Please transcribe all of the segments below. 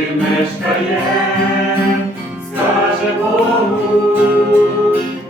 мешкає, скаже Богу,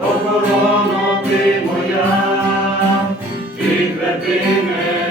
охорона ти моя, ти твердине,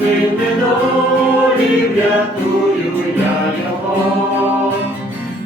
ним недолі, врятую я його,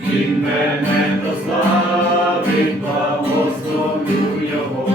він мене дославить, благословлю його.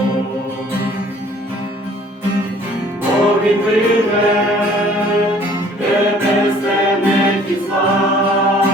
Бо він виве тебе з темниці зла,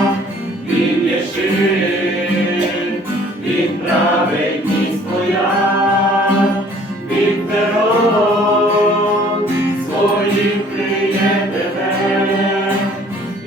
він є щит, він праведність твоя, своїм криє тебе,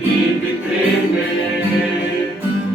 і підтримки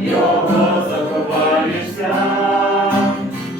його заховаєшся,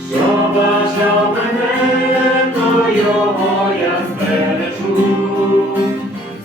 що бажав мене, то його я збережу,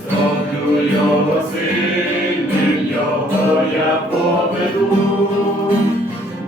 зроблю його сильним, його я поведу,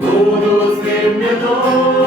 буду з ним недолі,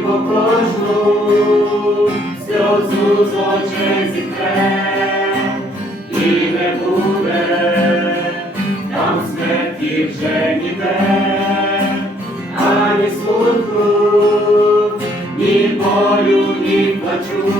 і по кожну. Сльозу з очей зітре, і не буде там смерті вже ніде, ані смутку, ні болю, ні плачу,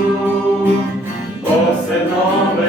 бо все нове,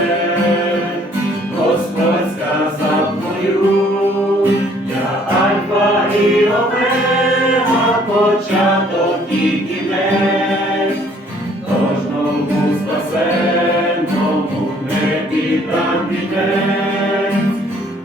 кожному спасенному небі там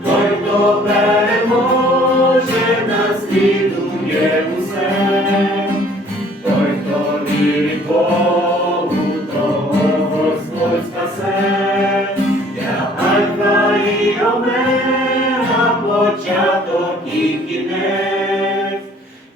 той, хто переможе, наслідує усе, той, хто вірить Богу, Господь спасе, я альфа і омега, початок і кінець,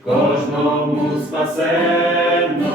кожному спасенно.